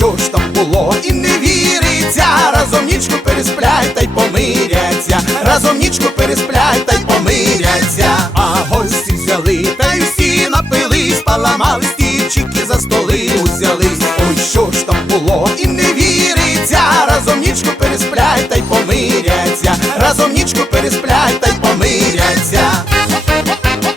що ж там було і не віриться. Разом нічку пересплять та й помиряться. Разом нічку пересплять та й помиряться. А гості взяли та й всі напились, поламали стільчики за столи узялись. Ой, що ж там було і не віриться. Разом нічку пересплять та й помиряться. Разом нічку пересплять та й помиряться.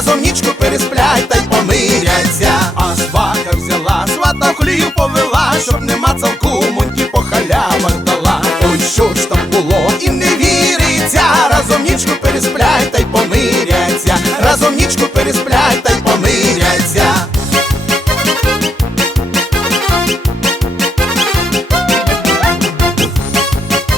Разом нічку пересплять та й помиряться. А свака взяла, свата в хлів повела, щоб не мацав муньки по халявах дала. Ой, що ж там було і не віриться. Разом нічку пересплять та й помиряться. Разом нічку пересплять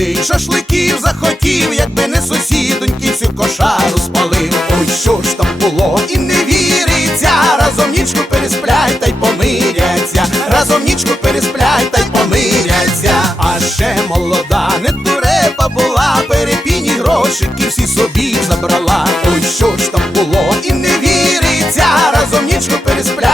молодий шашликів захотів, якби не сусідоньки всю кошару спалив. Ой, що ж там було і не віриться. Разом нічку пересплять та й помиряться. Разом нічку пересплять та й помиряться. А ще молода, не дурепа була, перепіні грошики всі собі забрала. Ой, що ж там було і не віриться. Разом нічку пересплять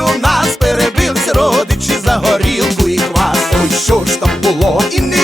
у нас перебився родичі за горілку і квас. Ой, що ж там було і не